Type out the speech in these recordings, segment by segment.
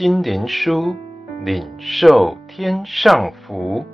心灵书，领受天上福。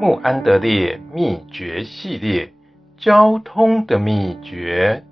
穆安德烈秘诀系列，交通的秘诀。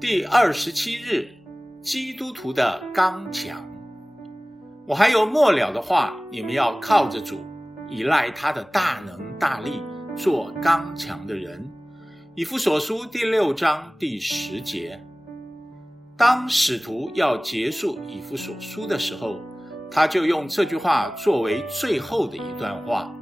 第二十七日，基督徒的刚强。我还有末了的话，你们要靠着主，依赖他的大能大力，做刚强的人。以弗所书第六章第十节。当使徒要结束以弗所书的时候，他就用这句话作为最后的一段话。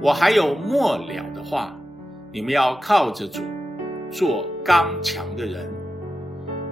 我还有末了的话，你们要靠着主，做刚强的人。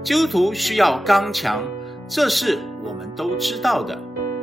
基督徒需要刚强，这是我们都知道的。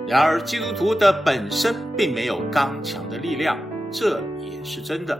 然而，基督徒的本身并没有刚强的力量，这也是真的。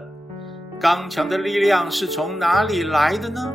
刚强的力量是从哪里来的呢？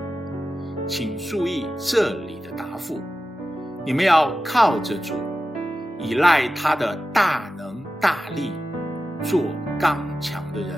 请注意这里的答复：你们要靠着主，依赖他的大能大力，做刚强的人。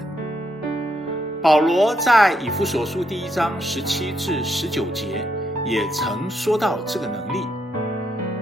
保罗在以弗所书第一章十七至十九节也曾说到这个能力，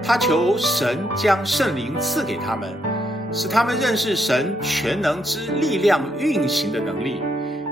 他求神将圣灵赐给他们，使他们认识神全能之力量运行的能力。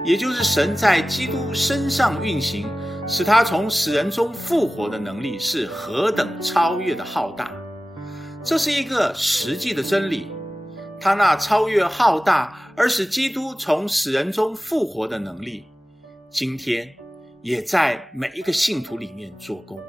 也就是神在基督身上运行，使他从死人中复活的能力是何等超越的浩大，这是一个实际的真理。他那超越浩大而使基督从死人中复活的能力，今天也在每一个信徒里面做工。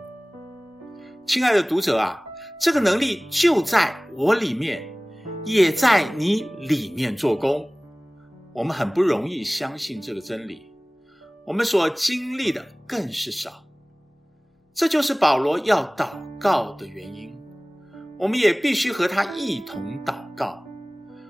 亲爱的读者啊，这个能力就在我里面，也在你里面做工。我们很不容易相信这个真理，我们所经历的更是少。这就是保罗要祷告的原因。我们也必须和他一同祷告，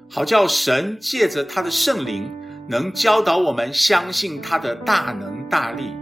好叫神借着他的圣灵，能教导我们相信他的大能大力。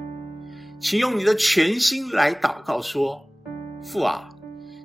请用你的全心来祷告说：“父啊，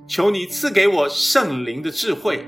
求你赐给我圣灵的智慧。”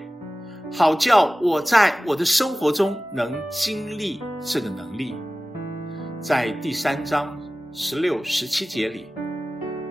好叫我在我的生活中能经历这个能力。在第三章十六、十七节里，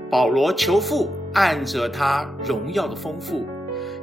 保罗求父按着他荣耀的丰富，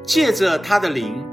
借着他的灵，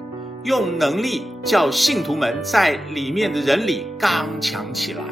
用能力叫信徒们在里面的人里刚强起来，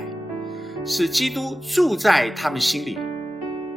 使基督住在他们心里。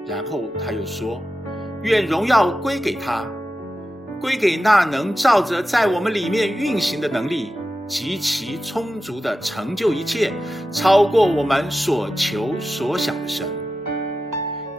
然后他又说：“愿荣耀归给他。”归给那能照着在我们里面运行的能力，极其充足的成就一切，超过我们所求所想的神。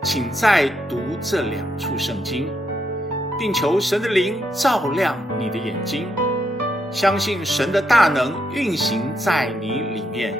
请再读这两处圣经，并求神的灵照亮你的眼睛，相信神的大能运行在你里面，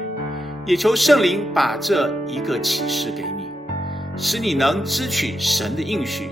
也求圣灵把这一个启示给你，使你能支取神的应许。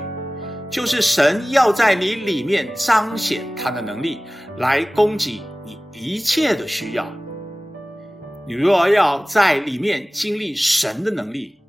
就是神要在你里面彰显他的能力，来供给你一切的需要。你若要在里面经历神的能力，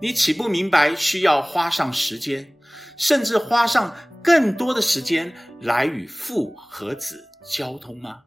你岂不明白需要花上时间，甚至花上更多的时间来与父和子交通吗？